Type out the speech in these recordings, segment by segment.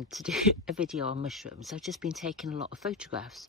to do a video on mushrooms. I've just been taking a lot of photographs,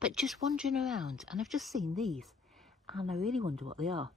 but just wandering around and I've just seen these and I really wonder what they are.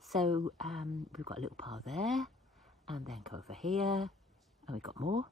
So um, we've got a little pile there and then go over here and we've got more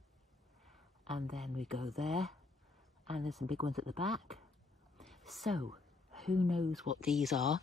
and then we go there and there's some big ones at the back. So who knows what these are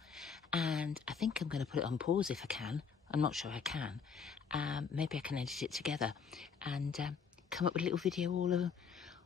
and I think I'm going to put it on pause if I can. I'm not sure I can. Um, maybe I can edit it together and um, come up with a little video all of,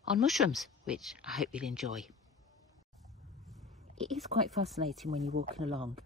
on mushrooms, which I hope you'll enjoy. It is quite fascinating when you're walking along.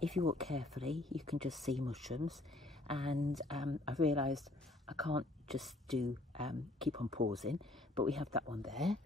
If you walk carefully, you can just see mushrooms. And um, I've realised I can't just do um, keep on pausing, but we have that one there.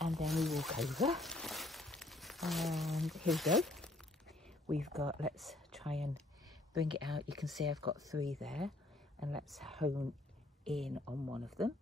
And then we walk over. And here we go. We've got, let's try and bring it out. You can see I've got three there. And let's hone in on one of them.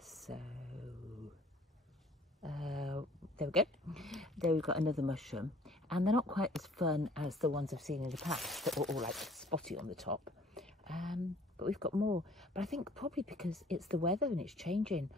So uh, there we go. There we've got another mushroom. And they're not quite as fun as the ones I've seen in the past that were all like spotty on the top. Um, but we've got more. But I think probably because it's the weather and it's changing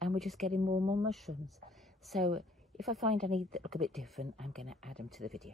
and we're just getting more and more mushrooms. So if I find any that look a bit different, I'm going to add them to the video.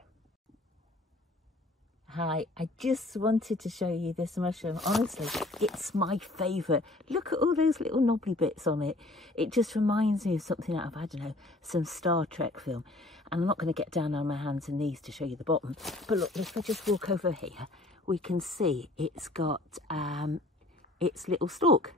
Hi, I just wanted to show you this mushroom. Honestly, it's my favourite. Look at all those little knobbly bits on it. It just reminds me of something out of, I don't know, some Star Trek film. And I'm not going to get down on my hands and knees to show you the bottom. But look, if I just walk over here, we can see it's got um, its little stalk.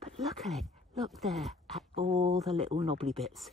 But look at it. Look there at all the little knobbly bits.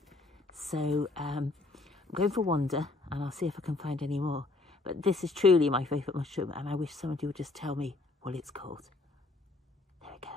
So um, I'm going for wander and I'll see if I can find any more. But this is truly my favourite mushroom and I wish somebody would just tell me what it's called. There we go.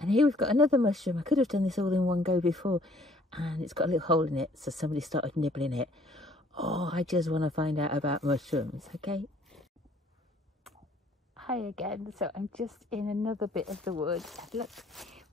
And here we've got another mushroom. I could have done this all in one go before. And it's got a little hole in it, so somebody started nibbling it. Oh, I just want to find out about mushrooms, okay? Hi again. So I'm just in another bit of the woods. Look,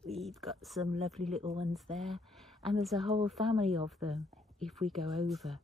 we've got some lovely little ones there. And there's a whole family of them if we go over.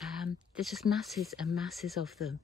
Um, there's just masses and masses of them.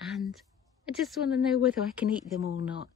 And I just want to know whether I can eat them or not.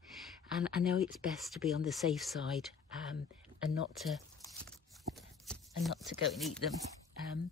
And I know it's best to be on the safe side um, and not to and not to go and eat them. Um,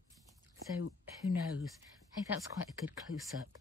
so who knows? Hey, that's quite a good close-up.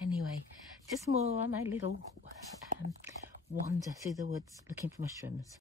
Anyway, just more on my little um, wander through the woods looking for mushrooms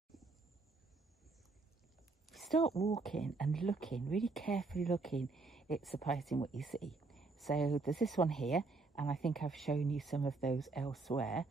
start walking and looking, really carefully looking, it's surprising what you see. So there's this one here, and I think I've shown you some of those elsewhere.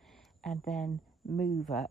And then move up.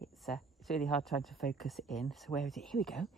It's, uh, it's really hard trying to focus in. So where is it? Here we go.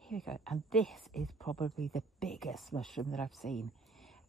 Here we go. And this is probably the biggest mushroom that I've seen.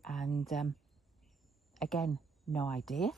And um, again, no idea.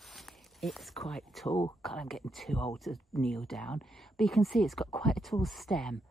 It's quite tall. God, I'm getting too old to kneel down. But you can see it's got quite a tall stem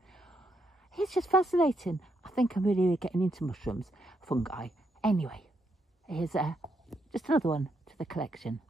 it's just fascinating. I think I'm really getting into mushrooms, fungi. Anyway, here's uh, just another one to the collection.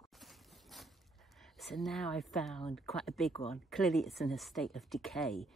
So now I've found quite a big one. Clearly it's in a state of decay.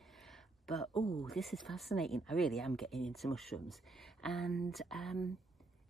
But, oh, this is fascinating. I really am getting into mushrooms. And, um,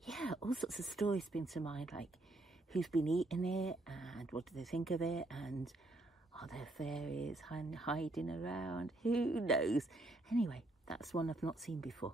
yeah, all sorts of stories spring to mind, like who's been eating it and what do they think of it and are there fairies hiding around? Who knows? Anyway, that's one I've not seen before.